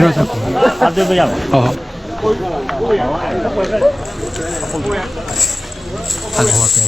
ကျွန်တော်ဆက်ကိုအားသွင်းပေးရမယ်ဟုတ်ဟုတ်အဲ့တော့ပြန်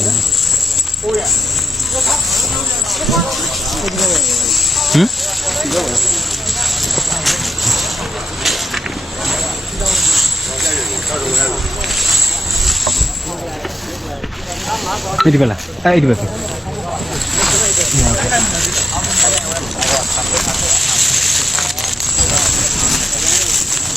ဟ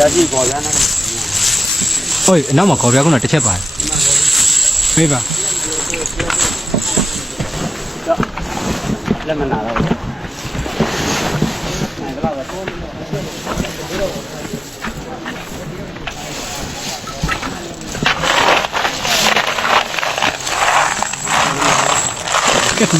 မ်ဒီဘက်လားအဲ့ဒီဘက်ပဲဟောရရှိပေါ်ရမ်းနေဟုတ်အနောက်မှာခေါ်ပြကုန်းတော့တစ်ချက်ပါတယ်မေးပါလက်မနာတော့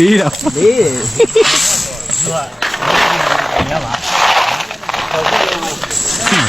လေးတော့လေးကို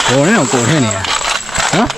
နဲ့တော့ကိုထဲနေရနော်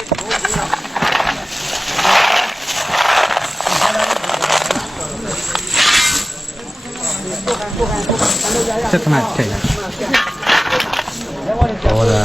ဆက်ခဏထည့်လိုက်ဟောဒါ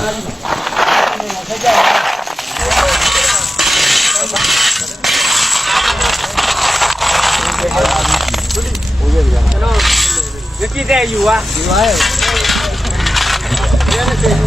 ရကြည့်တဲ့ယူอ่ะဒီ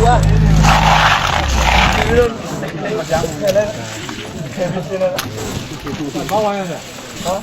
ပါ ရဲ့ဒီကနေကျေယူอ่ะဘာဝိုင်းလဲဟော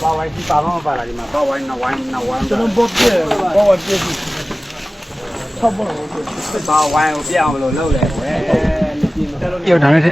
ဘာဝိုင်းဒီပါမပါလာဒီမှာဘာဝိုင်းနဝိုင်းနဝိုင်းကျွန်တော်ဘောပြဲဘောဝပြဲပြီထောက်ပေါ်လို့ဘာဝိုင်းကိုပြအောင်လို့လုပ်လဲကွယ်ရောက်ဒါနဲ့ထ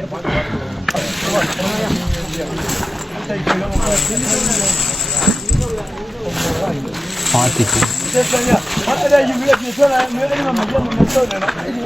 ည့်ဟောတိကူဆက်စံရအဲ့ဒါယူပြီးပြည့်ထွက်လာမယ်လည်းမပြတ်မတော့တယ်နော်အဲ့ဒီ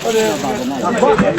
ဟုတ်တယ်ဟုတ်တယ်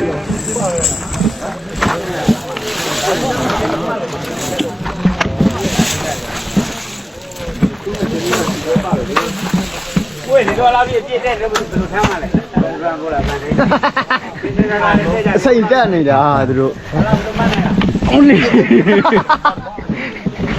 ကိုယ်ဒီတော့လာပြီးပြည့်တဲ့တော့ဘယ်လိုထမ်းမှလဲဘယ်လိုပြောလာမှန်းတယ်ဒီနေတာလည်းထည့်ကြအစိမ့်တက်နေတာသူတို့ဦးလေးသူ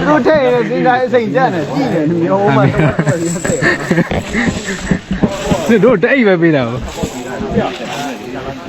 တို့ထဲ့ရင်ဒီတိုင်းအစိမ့်တက်နေကြည့်နေမျိုးမှတော့တဲ့တို့တိတ်ပဲပေးတာကို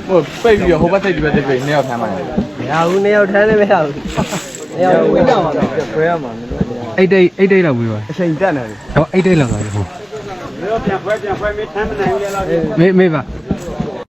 ဟိုပိတ်ပြီးတော့ဟိုဘက်ထိပ်ဒီဘက်ထိပ်ပြီးနှစ်ယောက်ထမ်းပါတယ်မရဘူးနှစ်ယောက်ထမ်းလည်းမရဘူးနှစ်ယောက်ဝိတော့မှာခွဲရမှာလို့အိတ်တိတ်အိတ်တိတ်လောက်ပေးပါအစိမ့်တက်နေတယ်ဟောအိတ်တိတ်လောက်ပါလေဟိုတော့ပြန်ဖွဲပြန်ဖွဲမထမ်းမနိုင်ဘူးလေလားမေးမေးပါဟ